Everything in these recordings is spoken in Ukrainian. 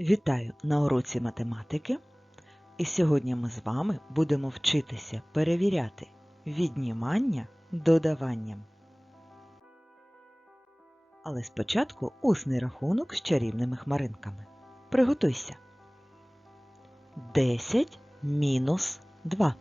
Вітаю на уроці математики. І сьогодні ми з вами будемо вчитися перевіряти віднімання додаванням. Але спочатку усний рахунок з чарівними хмаринками. Приготуйся. 10 мінус 2.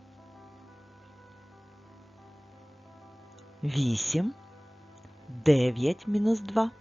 8. 9 мінус 2.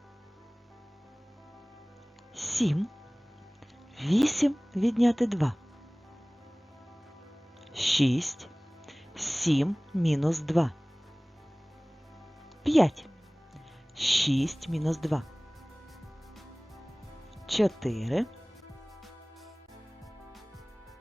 7. 8 відняти 2. 6. 7 мінус 2. 5. 6 мінус 2. 4.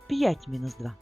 5 мінус 2.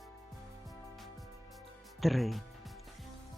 3.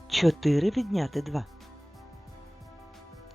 4 відняти 2.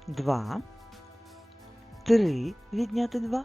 2. 3 відняти 2.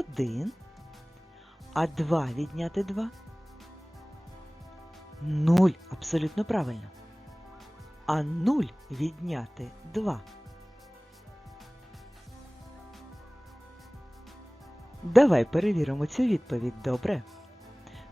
1. А 2 відняти 2. 0. Абсолютно правильно. А 0 відняти 2. Давай перевіримо цю відповідь добре.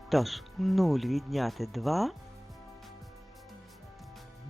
Тож, 0 відняти 2.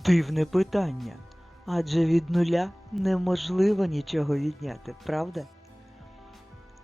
Дивне питання. Адже від нуля неможливо нічого відняти, правда?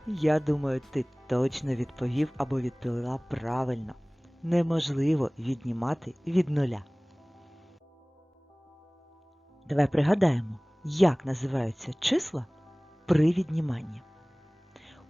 Я думаю, ти точно відповів або відповіла правильно. Неможливо віднімати від нуля. Давай пригадаємо, як називаються числа при відніманні.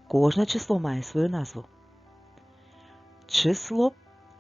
Кожне число має свою назву. Число,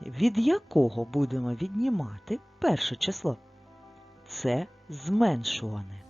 від якого будемо віднімати перше число, це зменшуване.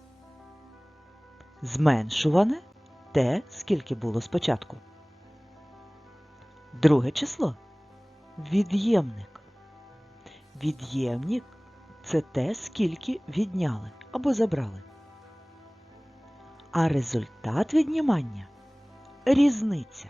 Зменшуване те, скільки було спочатку. Друге число від'ємник. Від'ємник це те, скільки відняли або забрали. А результат віднімання різниця,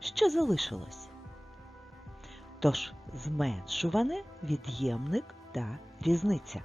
що залишилось. Тож зменшуване, від'ємник та різниця.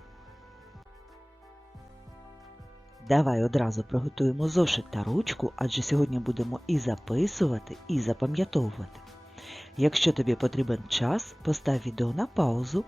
Давай одразу приготуємо зошит та ручку, адже сьогодні будемо і записувати, і запам'ятовувати. Якщо тобі потрібен час, постав відео на паузу,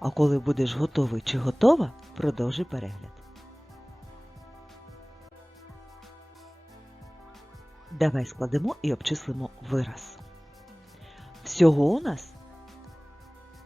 а коли будеш готовий чи готова, продовжуй перегляд. Давай складемо і обчислимо вираз. Всього у нас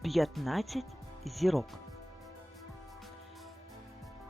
15 зірок.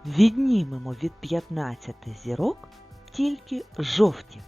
Віднімемо від 15 зірок тільки жовті.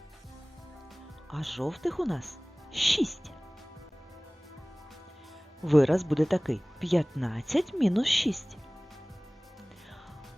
А жовтих у нас 6. Вираз буде такий 15 мінус 6.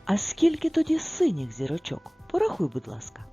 А скільки тоді синіх зірочок? Порахуй, будь ласка.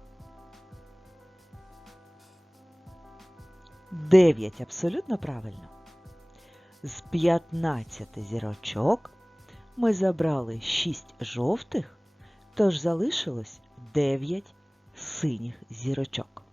9 абсолютно правильно. З 15 зірочок ми забрали 6 жовтих, тож залишилось 9 синіх зірочок.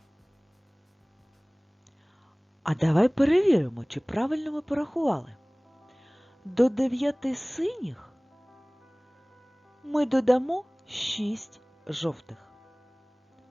А давай перевіримо, чи правильно ми порахували. До 9 синіх ми додамо 6 жовтих.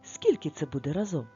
Скільки це буде разом?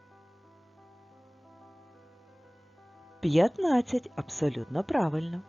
15 абсолютно правильно.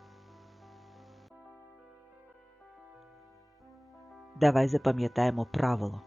Давай запам'ятаємо правило.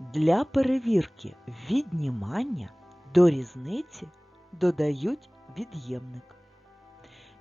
Для перевірки віднімання до різниці додають від'ємник.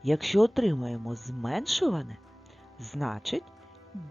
Якщо отримаємо зменшуване, значить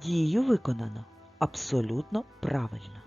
дію виконано абсолютно правильно.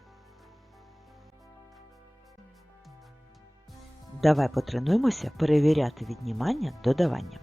Давай потренуємося перевіряти віднімання додаванням.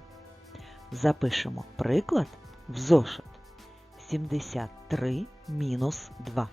Запишемо приклад в зошит 73 мінус 2.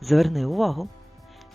Зверни увагу,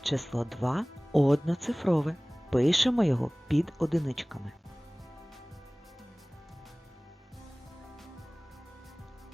число 2 одноцифрове. Пишемо його під одиничками.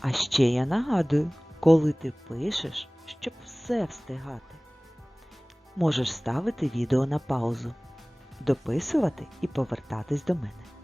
А ще я нагадую, коли ти пишеш, щоб все встигати, можеш ставити відео на паузу, дописувати і повертатись до мене.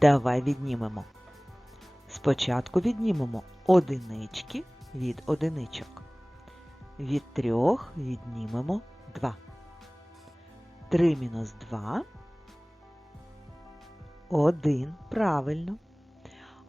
Давай віднімемо. Спочатку віднімемо одинички від одиничок. Від трьох віднімемо 2. 3 мінус 2. 1. Правильно.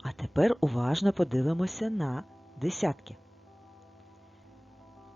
А тепер уважно подивимося на десятки.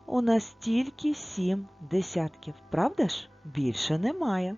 У нас тільки 7 десятків, правда ж? Більше немає.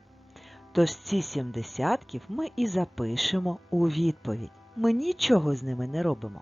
Тож ці 7 десятків ми і запишемо у відповідь. Ми нічого з ними не робимо.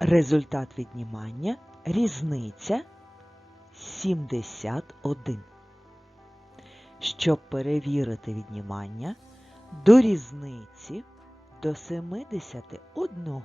Результат віднімання різниця 71. Щоб перевірити віднімання, до різниці до 71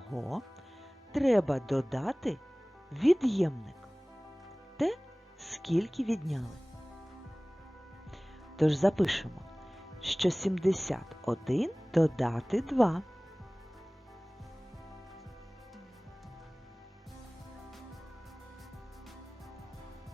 треба додати від'ємник те, скільки відняли. Тож запишемо, що 71 додати 2.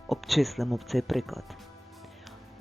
Обчислимо в цей приклад.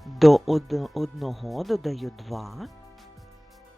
До од- одного додаю 2,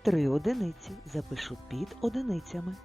3 одиниці. Запишу під одиницями.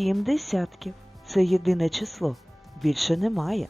Сім десятків. Це єдине число. Більше немає.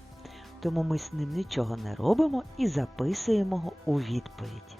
Тому ми з ним нічого не робимо і записуємо його у відповідь.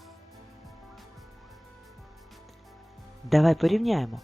Давай порівняємо.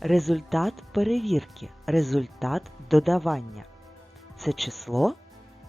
Результат перевірки, результат додавання. Це число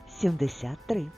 73.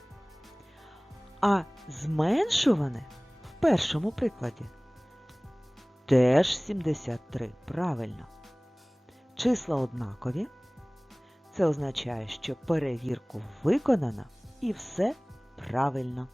А зменшуване в першому прикладі теж 73. Правильно. Числа однакові. Це означає, що перевірку виконано і все правильно.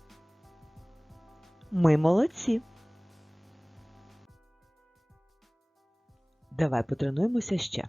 Ми молодці. Давай потренуємося ще.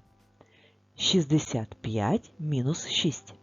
65 мінус 6.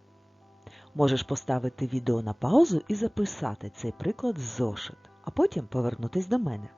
Можеш поставити відео на паузу і записати цей приклад з зошит, а потім повернутись до мене.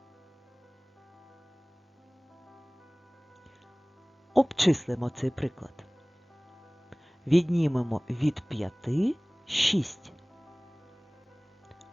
Обчислимо цей приклад. Віднімемо від 5 6.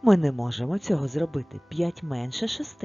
Ми не можемо цього зробити 5 менше 6.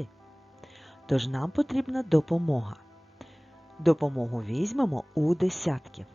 Тож нам потрібна допомога. Допомогу візьмемо у десятків.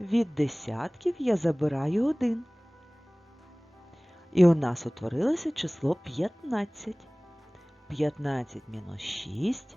Від десятків я забираю 1. І у нас утворилося число 15. 15 мінус 6.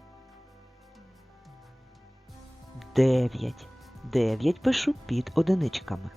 9. 9 пишу під одиничками.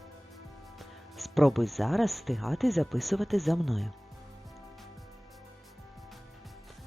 Спробуй зараз встигати записувати за мною.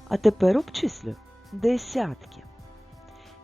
А тепер обчислю десятки.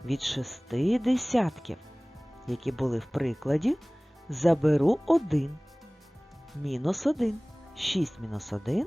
Від шести десятків, які були в прикладі, заберу 1. Мінус 1. 6 мінус 1.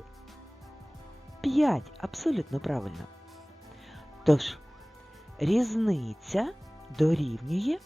5. Абсолютно правильно. Тож, різниця дорівнює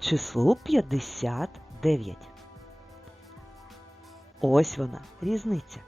числу 59. Ось вона, різниця.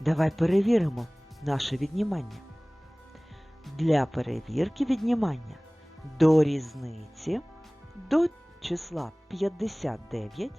Давай перевіримо наше віднімання. Для перевірки віднімання до різниці до числа 59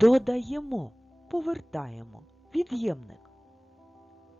додаємо, повертаємо від'ємник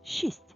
6.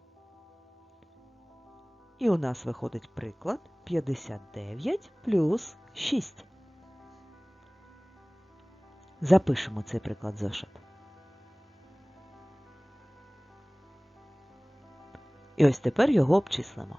І у нас виходить приклад 59 плюс 6. Запишемо цей приклад зошит. І ось тепер його обчислимо.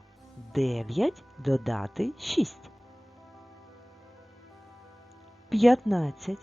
9 додати 6. 15.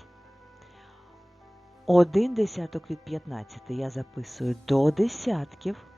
Один десяток від 15 я записую до десятків.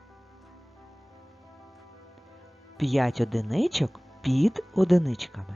5 одиничок під одиничками.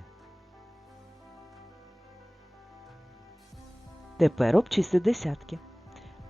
Тепер обчислю десятки.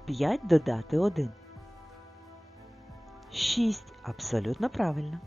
5 додати 1. 6. Абсолютно правильно.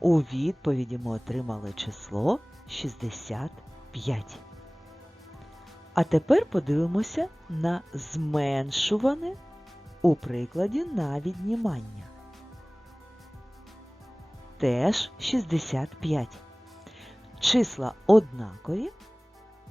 У відповіді ми отримали число 65. А тепер подивимося на зменшуване у прикладі на віднімання. Теж 65. Числа однакові.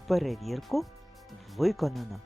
Перевірку виконано.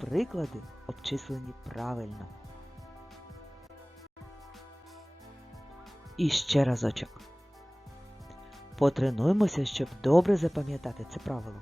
приклади обчислені правильно. І ще разочок. Потренуємося, щоб добре запам'ятати це правило.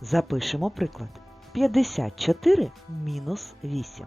Запишемо приклад. 54 мінус 8.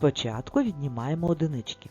Спочатку віднімаємо одинички.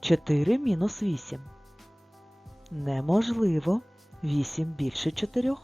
4 мінус 8. Неможливо. 8 більше 4.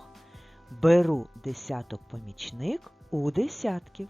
Беру десяток помічник у десятків.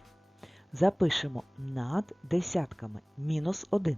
Запишемо над десятками мінус 1.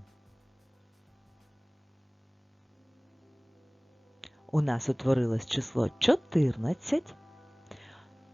У нас утворилось число 14.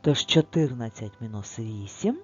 Тож 14 мінус 8.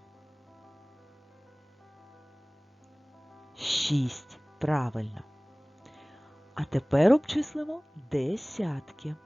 6. Правильно. А тепер обчислимо десятки.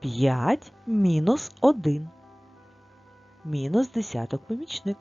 5 мінус 1. Мінус десяток помічник.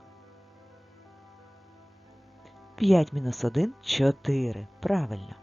5 мінус 1 – 4. Правильно.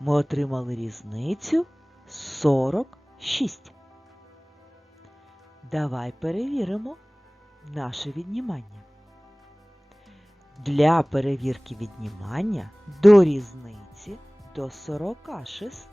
Ми отримали різницю 46. Давай перевіримо наше віднімання. Для перевірки віднімання до різниці до 46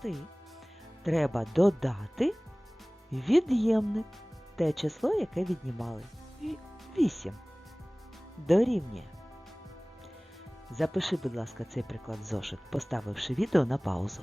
треба додати від'ємник, те число, яке віднімали. 8. Дорівнює. Запиши, будь ласка, цей приклад зошит, поставивши відео на паузу.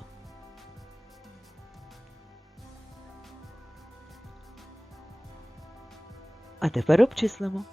А тепер обчислимо.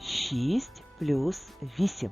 6 плюс 8.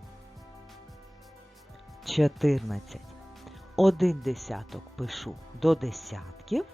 14. Один десяток пишу до десятків.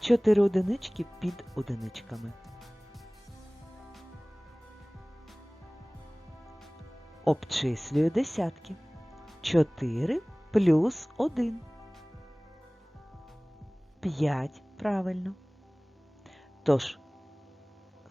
4 одинички під одиничками. Обчислюю десятки. 4 плюс 1. 5. Правильно. Тож,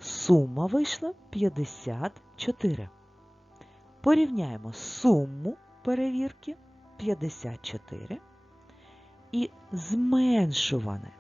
сума вийшла 54. Порівняємо суму перевірки 54 і зменшуване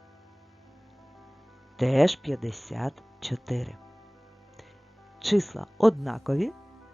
теж 54. Числа однакові.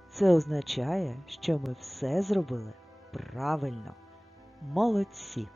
Це означає, що ми все зробили правильно. Молодці.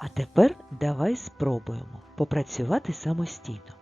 А тепер давай спробуємо попрацювати самостійно.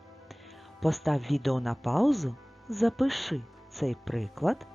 Постав відео на паузу, запиши цей приклад,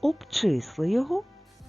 обчисли його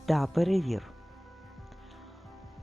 та перевір.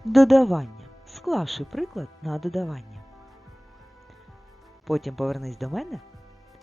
Додавання. Склавши приклад на додавання. Потім повернись до мене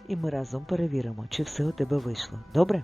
і ми разом перевіримо, чи все у тебе вийшло. Добре?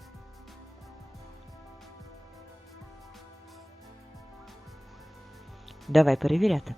Давай перевіряти.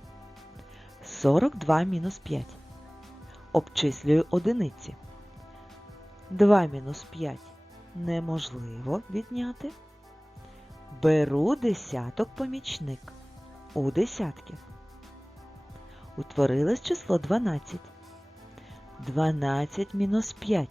42 мінус 5. Обчислюю одиниці. 2 мінус 5 неможливо відняти. Беру десяток помічник у десятків. Утворилось число 12. 12 мінус 5.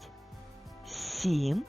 7.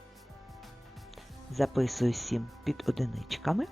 Записую 7 під одиничками.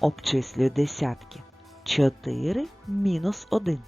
Обчислюю десятки. 4 мінус 1.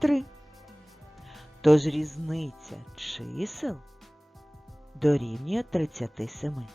3. Тож різниця чисел дорівнює 37.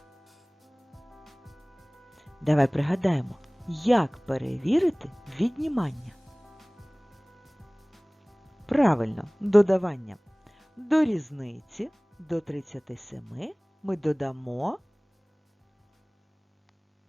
Давай пригадаємо, як перевірити віднімання. Правильно, додаванням. До різниці до 37 ми додамо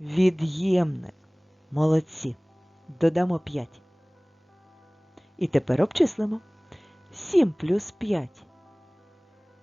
від'ємник. Молодці. Додамо 5. І тепер обчислимо. 7 плюс 5.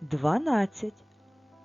12.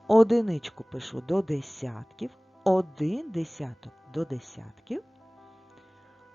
Одиничку пишу до десятків. Один десяток до десятків.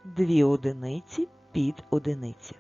Дві одиниці під одиниці.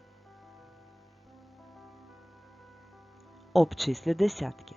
Обчислю десятки.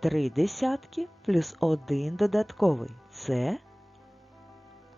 Три десятки плюс один додатковий. Це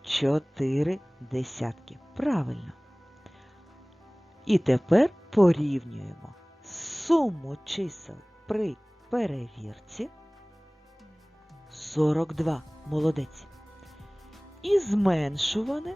чотири десятки. Правильно. І тепер порівнюємо суму чисел при перевірці 42. Молодець. І зменшуване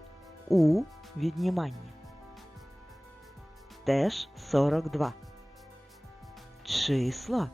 у відніманні. Теж 42. Числа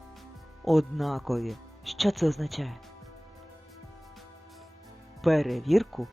однакові. Що це означає? Перевірку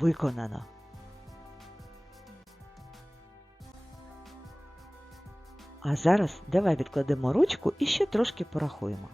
виконано. А зараз давай відкладемо ручку і ще трошки порахуємо.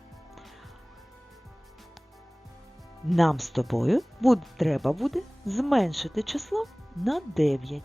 Нам з тобою буде, треба буде зменшити число на 9.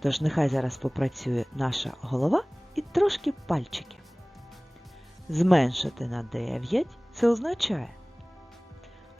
Тож нехай зараз попрацює наша голова і трошки пальчики. Зменшити на 9 це означає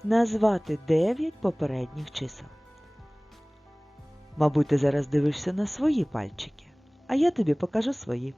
назвати 9 попередніх чисел. Мабуть, ти зараз дивишся на свої пальчики, а я тобі покажу свої.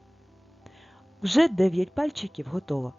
Вже 9 пальчиків готово.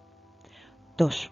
Тож,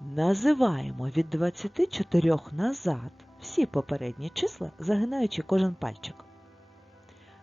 називаємо від 24 назад всі попередні числа, загинаючи кожен пальчик.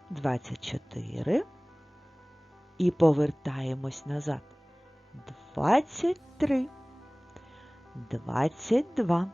24 і повертаємось назад. 23, 22,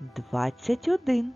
21,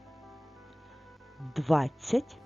20,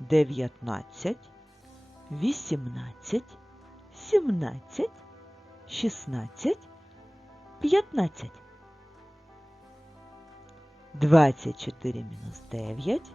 19, 18, 17, 16, 15. 24 мінус 9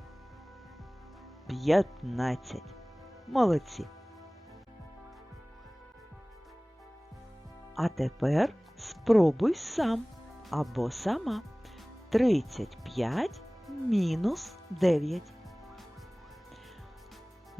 15. Молодці. А тепер спробуй сам або сама. 35 мінус 9.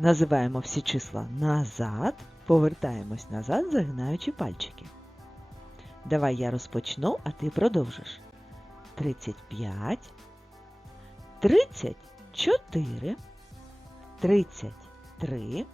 Називаємо всі числа назад, повертаємось назад, загинаючи пальчики. Давай я розпочну, а ти продовжиш. 35, 34, 33,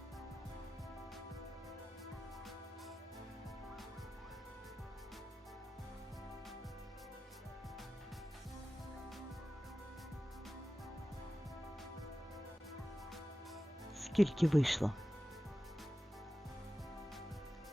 Скільки вийшло?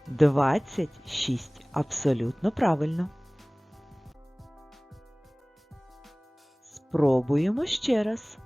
26. Абсолютно правильно. Спробуємо ще раз.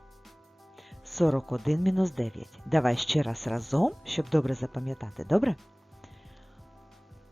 41 мінус 9. Давай ще раз разом, щоб добре запам'ятати, добре?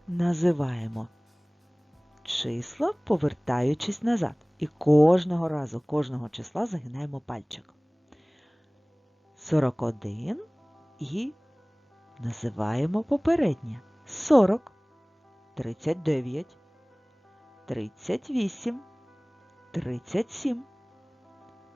Називаємо числа, повертаючись назад. І кожного разу, кожного числа загинаємо пальчик. 41 і називаємо попереднє. 40, 39, 38, 37,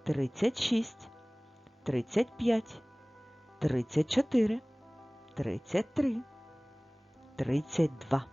36, 35, 34, 33, 32.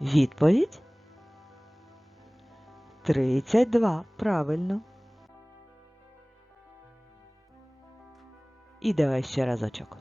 Відповідь 32. Правильно. І давай ще разочок.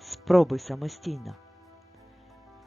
Спробуй самостійно.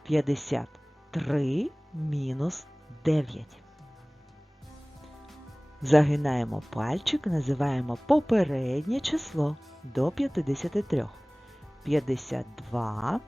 53 мінус 9. Загинаємо пальчик, називаємо попереднє число до 53. 52.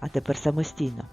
А тепер самостійно.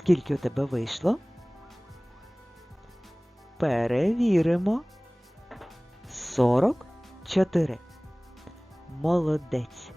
Скільки у тебе вийшло? Перевіримо. 44. Молодець.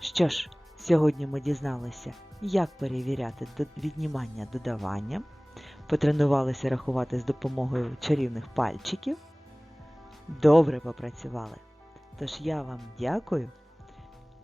Що ж, сьогодні ми дізналися, як перевіряти віднімання додаванням, потренувалися рахувати з допомогою чарівних пальчиків. Добре попрацювали. Тож я вам дякую,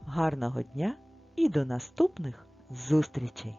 гарного дня і до наступних зустрічей!